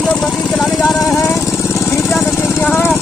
हम लोग मशीन चलाने जा रहे हैं। यहाँ।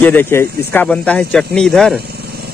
ये देखिए, इसका बनता है चटनी इधर,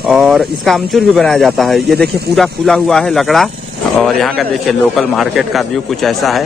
और इसका अमचूर भी बनाया जाता है। ये देखिए, पूरा फूला हुआ है लकड़ा, और यहाँ का देखिए लोकल मार्केट का व्यू कुछ ऐसा है।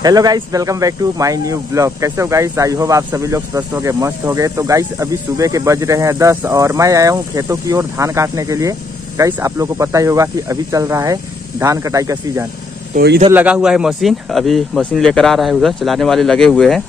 Hello guys welcome back to my new blog कैसे हो गाइस आई होप आप सभी लोग स्वस्थ हो गए मस्त हो गए तो गाइस अभी सुबह के बज रहे हैं दस, और मैं आया हूँ खेतों की ओर धान काटने के लिए। गाइस आप लोग को पता ही होगा कि अभी चल रहा है धान कटाई का सीज़न। तो इधर लगा हुआ है मशीन, अभी मशीन लेकर आ रहा है उधर, चलाने वाले लगे हुए हैं।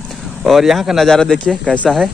और यहाँ का नज़ारा देखिए कैसा है।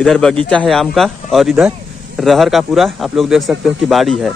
इधर बगीचा है आम का, और इधर रहर का पूरा, आप लोग देख सकते हो कि बाड़ी है।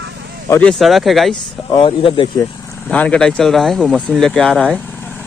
और ये सड़क है गाइस, और इधर देखिए, धान कटाई चल रहा है, वो मशीन लेके आ रहा है।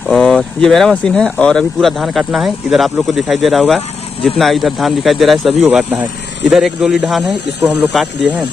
और ये मेरा मशीन है, और अभी पूरा धान काटना है। इधर आप लोग को दिखाई दे रहा होगा, जितना इधर धान दिखाई दे रहा है, सभी को काटना है। इधर एक डोली धान है, इसको हम लोग काट लिए हैं।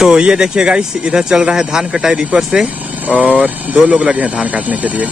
तो ये देखिए गाइस, इधर चल रहा है धान कटाई रीपर से। और दो लोग लगे हैं धान काटने के लिए।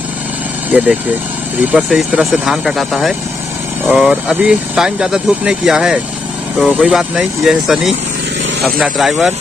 ये देखिए रीपर से इस तरह से धान कटाता है और अभी टाइम ज़्यादा धूप नहीं किया है तो कोई बात नहीं, ये है सनी, अपना ड्राइवर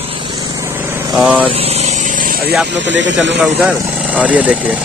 और अभी आप लोग को लेकर चलूँगा उधर, और ये देखिए।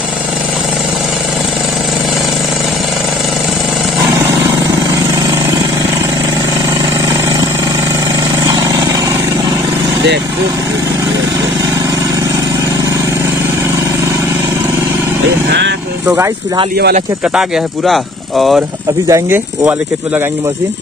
तो गाइस फ़िलहाल ये वाला खेत कटा गया है पूरा और अभी जाएँगे वो वाले खेत में लगाएँगे मशीन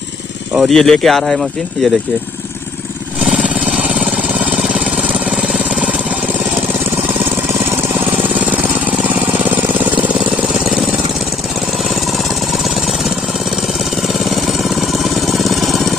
और ये लेके आ रहा है मशीन ये देखिए।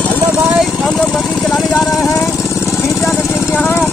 हेलो भाई हम लोग मशीन चलाने जा रहे हैं कृपया करके यहाँ।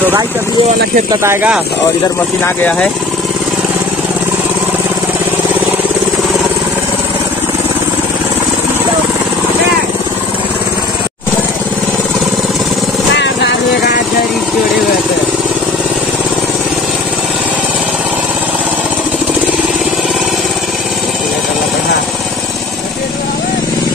तो गाइस अभी ये वाला खेत कटाएगा और इधर मशीन आ गया है।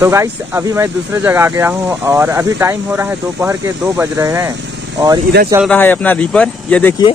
तो गाइस अभी मैं दूसरे जगह आ गया हूँ और अभी टाइम हो रहा है दोपहर के दो बज रहे हैं और इधर चल रहा है अपना रीपर ये देखिए।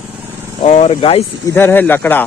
और गाइस इधर है लकड़ा,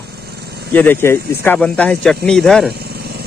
ये देखिए। इसका बनता है चटनी इधर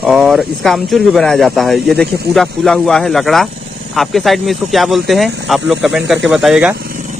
और इसका अमचूर भी बनाया जाता है। ये देखिए, पूरा फूला हुआ है लकड़ा। आपके साइड में इसको क्या बोलते हैं, आप लोग कमेंट करके बताइएगा।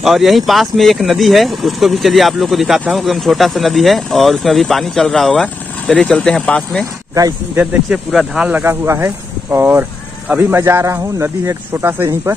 और यहीं पास में एक नदी है, उसको भी चलिए आप लोग को दिखाता हूँ, एकदम छोटा सा नदी है और उसमें अभी पानी चल रहा होगा। चलिए चलते हैं पास में। गाइस इधर देखिए, पूरा धान लगा हुआ है और अभी मैं जा रहा हूँ, नदी है छोटा सा यहीं पर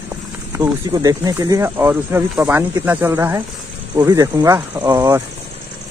तो उसी को देखने के लिए और उसमें अभी पानी कितना चल रहा है, वो भी देखूँगा। और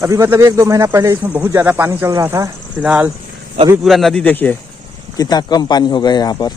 अभी मतलब एक दो महीना पहले इसमें बहुत ज़्यादा पानी चल रहा था, फ़िलहाल अभी पूरा नदी देखिए, कितना कम पानी हो गया यहाँ पर।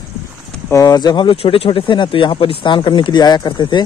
और जब हम लोग छोटे छोटे थे ना तो यहाँ पर स्नान करने के लिए आया करते थे।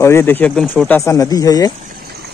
और ये देखिए, एकदम छोटा सा नदी है ये,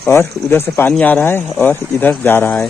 और उधर से पानी आ रहा है और इधर जा रहा है।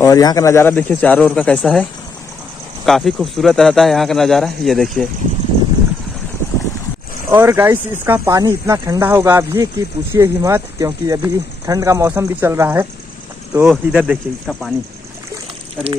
और यहाँ का नज़ारा देखिए, चारों ओर का कैसा है। काफ़ी खूबसूरत रहता है यहाँ का नज़ारा। ये देखिए। और गाइस इसका पानी इतना ठंडा होगा अभी कि पूछिए ही मत, क्योंकि अभी ठंड का मौसम भी चल रहा है। तो इधर देखिए इसका पानी। अरे,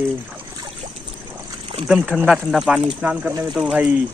एकदम ठंडा ठंडा पानी स्नान करने में तो भाई,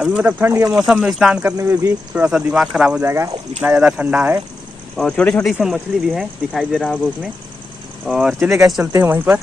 अभी मतलब ठंड के मौसम में स्नान करने में भी थोड़ा सा दिमाग खराब हो जाएगा, इतना ज़्यादा ठंडा है। और छोटी छोटी इसमें मछली भी है, दिखाई दे रहा होगा उसमें। और चलिए गैस चलते हैं वहीं पर।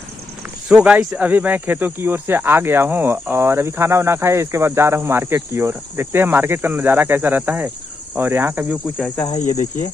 सो so गाइस अभी मैं खेतों की ओर से आ गया हूँ और अभी खाना वाना खाए, इसके बाद जा रहा हूँ मार्केट की ओर। देखते हैं मार्केट का नज़ारा कैसा रहता है और यहाँ का व्यू कुछ ऐसा है, ये देखिए।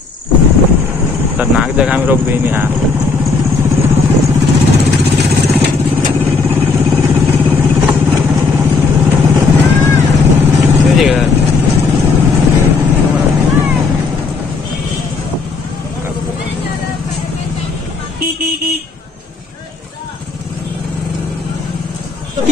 खतरनाक जगह में रोक देंगे यहाँ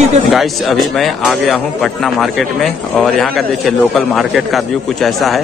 गाइस अभी मैं आ गया हूँ पटना मार्केट में और यहाँ का देखिए लोकल मार्केट का व्यू कुछ ऐसा है।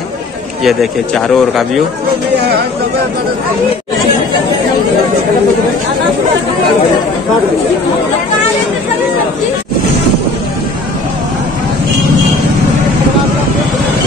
ये देखिए चारों ओर का व्यू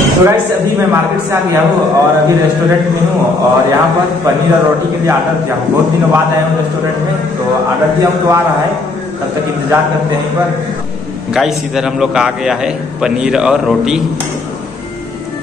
तो गाइस अभी मैं मार्केट से आ गया हूँ और अभी रेस्टोरेंट में हूँ और यहाँ पर पनीर और रोटी के लिए ऑर्डर दिया हूँ। बहुत दिनों बाद आया हूँ रेस्टोरेंट में तो ऑर्डर दिया हूँ तो आ रहा है। तब तक इंतज़ार करते हैं पर। गाइस इधर हम लोग का आ गया है पनीर और रोटी।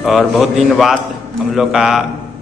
और बहुत दिन बाद हम लोग का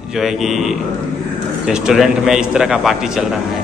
जो है कि रेस्टोरेंट में इस तरह का पार्टी चल रहा है।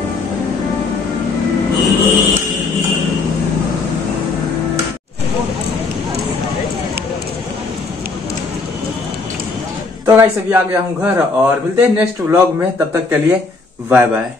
तो गाइस अभी आ गया हूँ घर और मिलते हैं नेक्स्ट व्लॉग में। तब तक के लिए बाय बाय